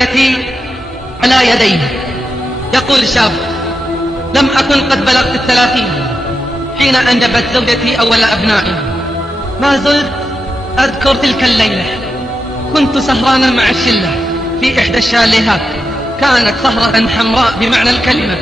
التي على يديه يقول شاب لم أكن قد بلغت الثلاثين حين أنجبت زوجتي أول أبنائي ما زلت أذكر تلك الليلة. كنت سهرانا مع الشلة في إحدى الشاليهات. كانت سهرة حمراء بمعنى الكلمة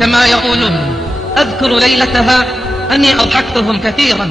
كما يقولون. أذكر ليلتها أني أضحكتهم كثيرا.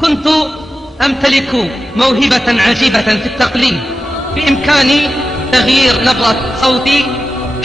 كنت أمتلك موهبة عجيبة في التقليد بإمكاني تغيير نبرة صوتي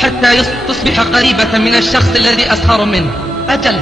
حتى تصبح قريبة من الشخص الذي أسخر منه. أجل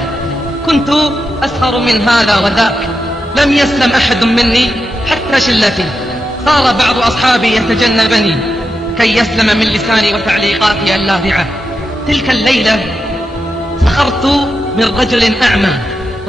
كنت أسخر من هذا وذاك. لم يسلم أحد مني حتى شلتي. صار بعض أصحابي يتجنبني. كي يسلم من لساني وتعليقاتي اللاذعة. تلك الليلة سخرت من رجل أعمى.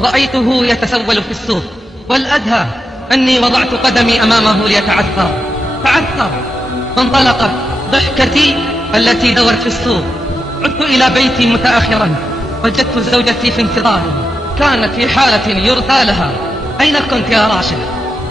رأيته يتسول في السوق. والأدهى أني وضعت قدمي أمامه ليتعثر. تعثر. فانطلقت ضحكتي التي دورت في السوق. عدت إلى بيتي متأخرا. وجدت زوجتي في انتظاري كانت في حالة يرثى لها. أين كنت يا راشد؟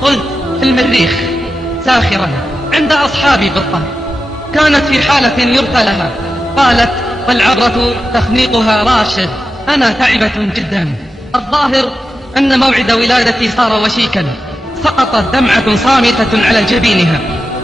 قلت في المريخ. ساخرا. عند أصحابي بالطبع. كانت في حالة يرثى لها. قالت والعبرة تخنيقها راشد. أنا تعبة جدا. الظاهر أن موعد ولادتي صار وشيكا. سقطت دمعة صامتة على جبينها.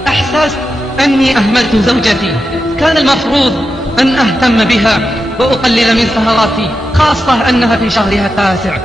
أحسست أني أهملت زوجتي. كان المفروض أن أهتم بها وأقلل من سهراتي خاصة أنها في شهرها التاسع.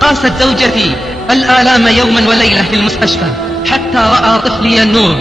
قاست زوجتي الآلام يوما وليلة في المستشفى حتى رأى طفلي النور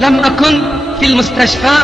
لم أكن في المستشفى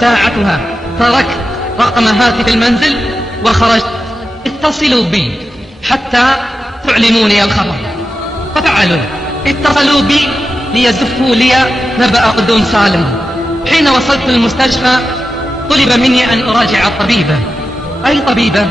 ساعتها. تركت رقم هاتف المنزل وخرجت. اتصلوا بي حتى تعلموني الخبر. ففعلوا. اتصلوا بي ليزفوا لي نبأ قدوم سالم. حين وصلت المستشفى طلب مني أن أراجع الطبيبة أي طبيبة؟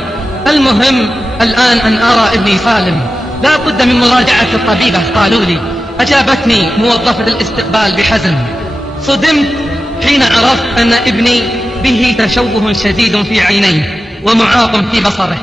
المهم الآن أن أرى ابني سالم. لا بد من مراجعة الطبيبة قالوا لي. أجابتني موظفة الاستقبال بحزن صدمت حين عرفت أن ابني به تشوه شديد في عينيه ومعاق في بصره.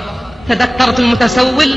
تذكرت المتسول؟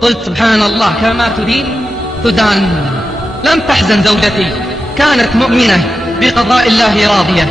قلت سبحان الله كما تدين تدان. لم تحزن زوجتي. كانت مؤمنة بقضاء الله راضية.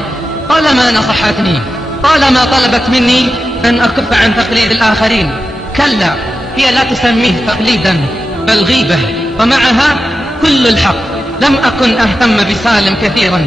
طالما نصحتني؟ طالما طلبت مني أن أكف عن تقليد الآخرين. كلا هي لا تسميه تقليدا بل غيبة. ومعها كل الحق. لم أكن أهتم بسالم كثيرا.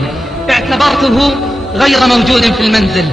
اعتبرته غير موجود في المنزل.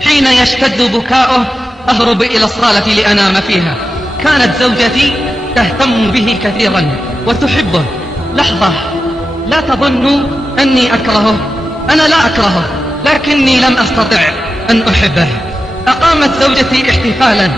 حين يشتد بكاؤه أهرب إلى الصالة لأنام فيها. كانت زوجتي تهتم به كثيرا وتحبه. لحظة لا تظنوا أني أكرهه. أنا لا أكرهه لكني لم أستطع أن أحبه. أقامت زوجتي احتفالا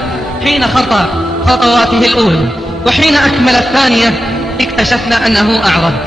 حين خطى خطواته الأولى وحين أكمل الثانية اكتشفنا أنه أعرج.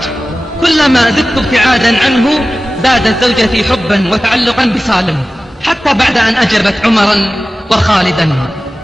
كلما زدت ابتعادا عنه زادت زوجتي حبا وتعلقا بسالم حتى بعد أن أجبت عمرا وخالدا.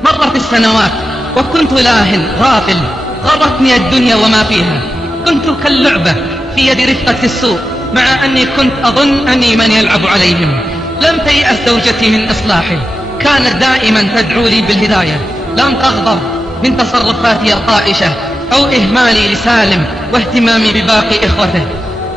مرت السنوات وكنت لاه غافل غرتني الدنيا وما فيها. كنت كاللعبة في يد رفقة السوق مع أني كنت أظن أني من يلعب عليهم. لم تيأس زوجتي من إصلاحي. كانت دائما تدعو لي بالهداية. لم تغضب من تصرفاتي الطائشة أو إهمالي لسالم واهتمامي بباقي إخوته.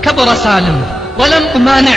كبر سالم. ولم أمانع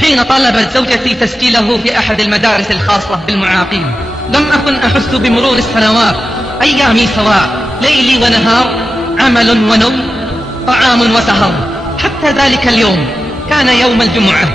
حين طلبت زوجتي تسجيله في أحد المدارس الخاصة بالمعاقين. لم أكن أحس بمرور السنوات أيامي سواء ليلي ونهار عمل ونوم طعام وسهر. حتى ذلك اليوم كان يوم الجمعة.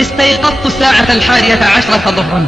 استيقظت الساعة الحادية عشرة ظهرا.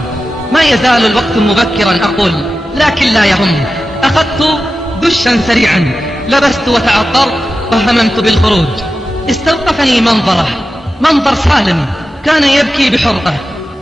ما يزال الوقت مبكرا أقول لكن لا يهم. أخذت دشا سريعا. لبست وتعطرت وهممت بالخروج. استوقفني منظرة. منظر سالم. كان يبكي بحرقة.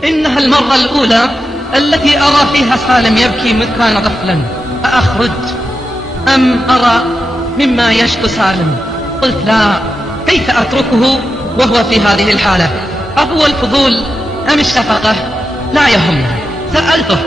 إنها المرة الأولى التي أرى فيها سالم يبكي كان طفلا أأخرج أم أرى مما يشكو سالم؟ قلت لا. كيف أتركه وهو في هذه الحالة؟ أهو الفضول أم الشفقة؟ لا يهم. سألته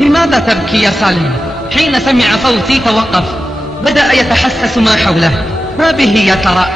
لماذا تبكي يا سالم؟ حين سمع صوتي توقف. بدأ يتحسس ما حوله. ما به يا ترى؟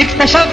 اكتشف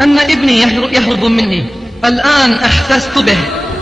أن ابني يهرب مني. الآن أحسست به.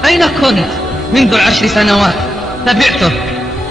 أين كنت؟ منذ عشر سنوات. تبعته.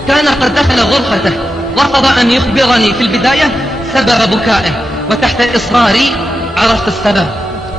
كان قد دخل غرفته. رفض أن يخبرني في البداية سبب بكائه. وتحت إصراري عرفت السبب.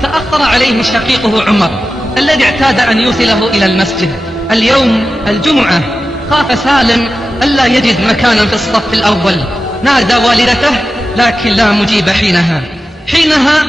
تأخر عليه شقيقه عمر الذي اعتاد أن يوصله إلى المسجد. اليوم الجمعة خاف سالم ألا يجد مكانا في الصف الأول. نادى والدته لكن لا مجيب حينها. حينها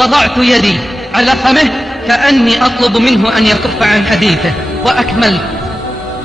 وضعت يدي على فمه كأني أطلب منه أن يكف عن حديثه. وأكملت.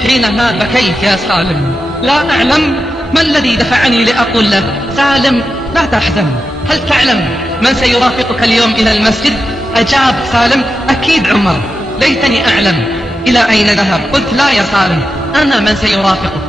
حينها بكيت يا سالم؟ لا أعلم ما الذي دفعني لأقول له سالم لا تحزن. هل تعلم من سيرافقك اليوم إلى المسجد؟ أجاب سالم أكيد عمر. ليتني أعلم. إلى أين ذهب؟ قلت لا يا سالم أنا من سيرافقك.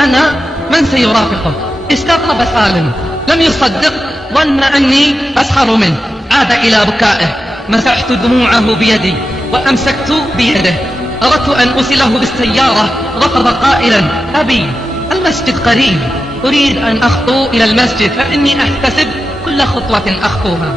أنا من سيرافقك. استغرب سالم. لم يصدق ظن أني أسخر منه. عاد إلى بكائه. مسحت دموعه بيدي وأمسكت بيده. أردت أن أسله بالسيارة. رفض قائلا أبي المسجد قريب. أريد أن أخطو إلى المسجد فإني أحتسب كل خطوة أخطوها.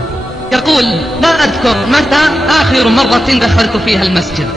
يقول لا أذكر متى آخر مرة دخلت فيها المسجد.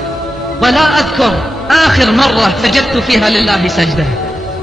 ولا أذكر آخر مرة سجدت فيها لله سجدة.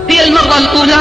هي المرة الأولى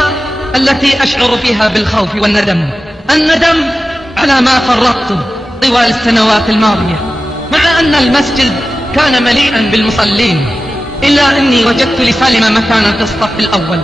التي أشعر فيها بالخوف والندم. الندم على ما فرطت طوال السنوات الماضية. مع أن المسجد كان مليئا بالمصلين إلا أني وجدت لسالم مكانا في الصف الأول.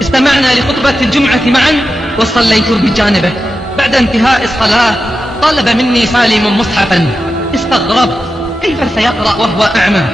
استمعنا لخطبة الجمعة معا وصليت بجانبه. بعد انتهاء الصلاة طلب مني سالم مصحفا. استغربت كيف سيقرأ وهو أعمى؟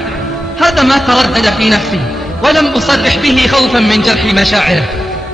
هذا ما تردد في نفسي ولم أصرح به خوفا من جرح مشاعره.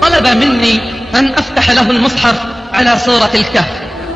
طلب مني أن أفتح له المصحف على صورة الكهف.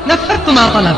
نفذت ما طلب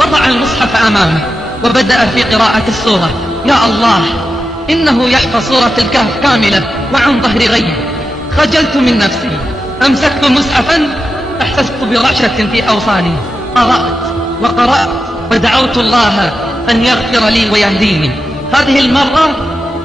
وضع المصحف أمامه وبدأ في قراءة السورة يا الله إنه يحفظ سورة الكهف كاملة وعن ظهر غيب. خجلت من نفسي أمسكت مصحفا أحسست برعشة في أوصالي قرأت وقرأت. ودعوت الله أن يغفر لي ويهديني. هذه المرة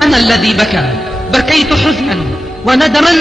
أنا الذي بكى. بكيت حزنا وندما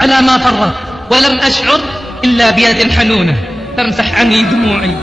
على ما فرط. ولم أشعر إلا بيد حنونة تمسح عني دموعي.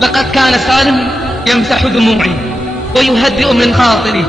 لقد كان سالم يمسح دموعي ويهدئ من خاطري.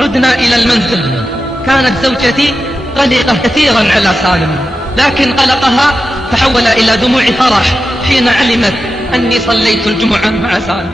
عدنا إلى المنزل. كانت زوجتي قلقة كثيرا على سالم لكن قلقها تحول إلى دموع فرح حين علمت أني صليت الجمعة مع سالم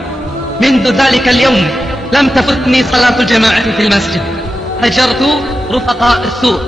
منذ ذلك اليوم لم تفتني صلاة الجماعة في المسجد. هجرت رفقاء السوء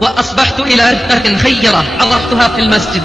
وأصبحت إلى رفقة خيرة عرفتها في المسجد.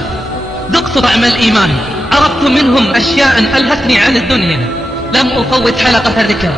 ذقت طعم الإيمان عرفت منهم أشياء ألهتني عن الدنيا. لم أفوت حلقة ذكر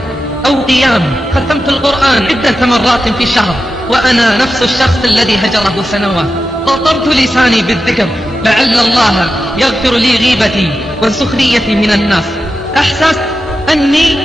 أو قيام. ختمت القرآن عدة مرات في شهر وأنا نفس الشخص الذي هجره سنوات. قطرت لساني بالذكر لعل الله يغفر لي غيبتي وسخريتي من الناس. أحسست أني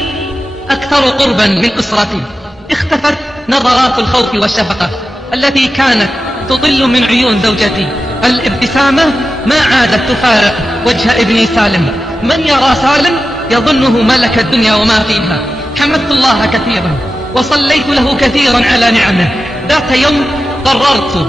أكثر قربا من أسرتي. اختفت نظرات الخوف والشفقة التي كانت تطل من عيون زوجتي. الابتسامة ما عادت تفارق وجه ابني سالم. من يرى سالم يظنه ملك الدنيا وما فيها. حمدت الله كثيرا وصليت له كثيرا على نعمه. ذات يوم قررت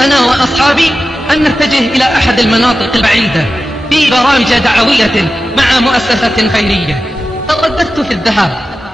أنا وأصحابي أن نتجه إلى أحد المناطق البعيدة في برامج دعوية مع مؤسسة خيرية. ترددت في الذهاب.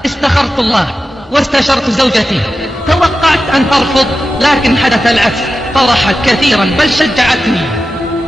استخرت الله واستشرت زوجتي. توقعت أن ترفض لكن حدث العكس. فرحت كثيرا بل شجعتني.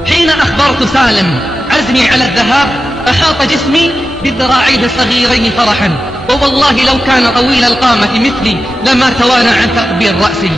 حين أخبرت سالم عزمي على الذهاب أحاط جسمي بذراعيه الصغيرين فرحا. ووالله لو كان طويل القامة مثلي لما توانى عن تقبيل رأسي.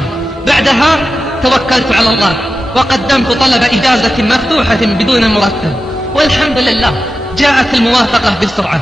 بعدها توكلت على الله. وقدمت طلب إجازة مفتوحة بدون مرتب. والحمد لله جاءت الموافقة بسرعة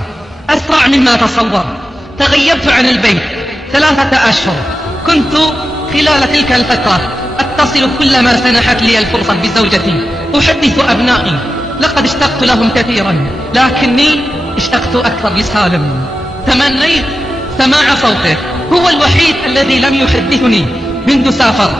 أسرع مما تصور تغيبت عن البيت. ثلاثة أشهر. كنت خلال تلك الفترة أتصل كلما سنحت لي الفرصة بزوجتي. أحدث أبنائي. لقد اشتقت لهم كثيرا. لكني اشتقت أكثر لسالم. تمنيت سماع صوته. هو الوحيد الذي لم يحدثني منذ سافر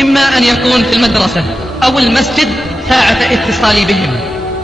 إما أن يكون في المدرسة أو المسجد ساعة اتصالي بهم.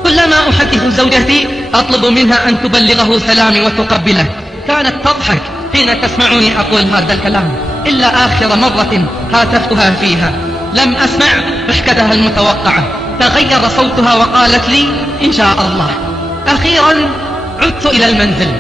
كلما أحدث زوجتي أطلب منها أن تبلغه سلامي وتقبله. كانت تضحك حين تسمعني أقول هذا الكلام. إلا آخر مرة هاتفتها فيها. لم أسمع ضحكتها المتوقعة. تغير صوتها وقالت لي إن شاء الله. أخيرا عدت إلى المنزل.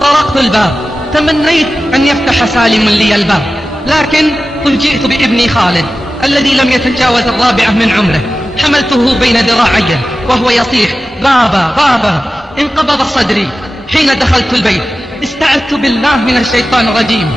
طرقت الباب. تمنيت أن يفتح سالم لي الباب. لكن فوجئت بابني خالد. الذي لم يتجاوز الرابعة من عمره. حملته بين ذراعي وهو يصيح بابا بابا انقبض صدري حين دخلت البيت. استعذت بالله من الشيطان الرجيم.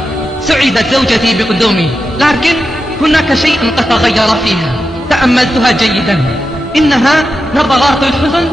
سعدت زوجتي بقدومي لكن هناك شيء قد تغير فيها. تأملتها جيدا. إنها نظرات الحزن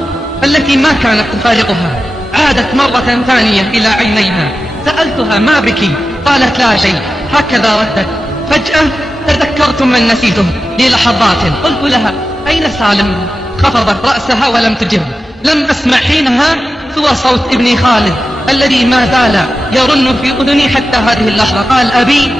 التي ما كانت تفارقها. عادت مرة ثانية إلى عينيها. سألتها ما بك؟ قالت لا شيء. هكذا ردت. فجأة تذكرت من نسيته للحظات. قلت لها أين سالم؟ خفضت رأسها ولم تجب. لم أسمع حينها سوى صوت ابني خالد الذي ما زال يرن في أذني حتى هذه اللحظة. قال أبي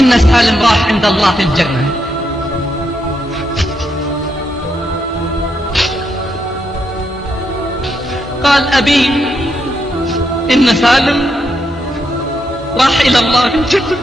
إن سالم راح عند الله في الجنة. قال أبي إن سالم راح إلى الله في الجنة.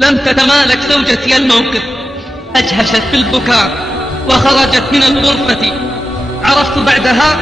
لم تتمالك زوجتي الموقف. أجهشت في البكاء وخرجت من الغرفة. عرفت بعدها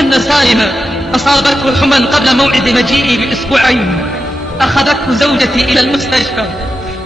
أن سالمة أصابته الحمى قبل موعد مجيئي بأسبوعين. أخذته زوجتي إلى المستشفى.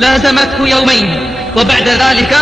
لازمته يومين وبعد ذلك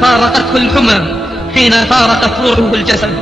فارقته الحمى حين فارقت روحه الجسد.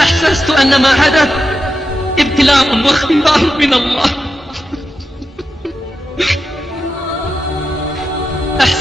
أحسست أن ما حدث ابتلاء واختبار من الله.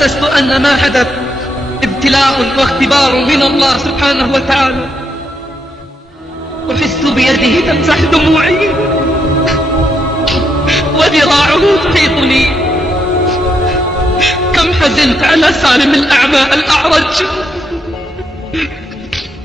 أحسست أن ما حدث ابتلاء واختبار من الله سبحانه وتعالى. أحس بيده تمسح دموعي. وذراعه تحيطني كم حزنت على سالم الأعمى الأعرج.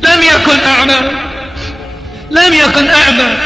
لم يكن أعمى. لم يكن أعمى.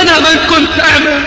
أنا من كنت أعمى.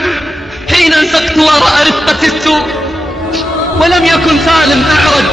حين أنسقت وراء رفقة السوء. ولم يكن سالم أعرج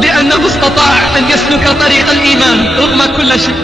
لأنه استطاع أن يسلك طريق الإيمان رغم كل شيء.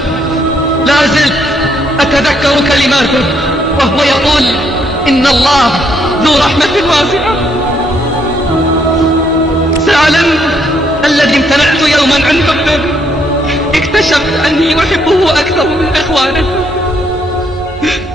لا زلت أتذكر كلماته وهو يقول إن الله ذو رحمة واسعة. سالم الذي امتنعت يوما عن حبه اكتشفت أني أحبه أكثر من إخوانه.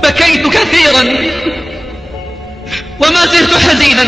بكيت كثيرا وما زلت حزينا.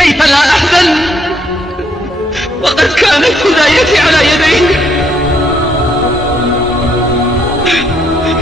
كيف لا أحزن؟ وقد كانت هدايتي على يديه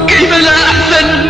كيف لا أحزن؟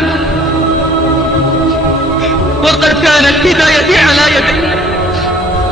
وقد كانت هدايتي على يديه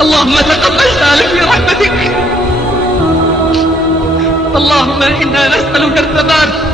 اللهم تقبل سالم برحمتك. اللهم إنا نسألك الثبات.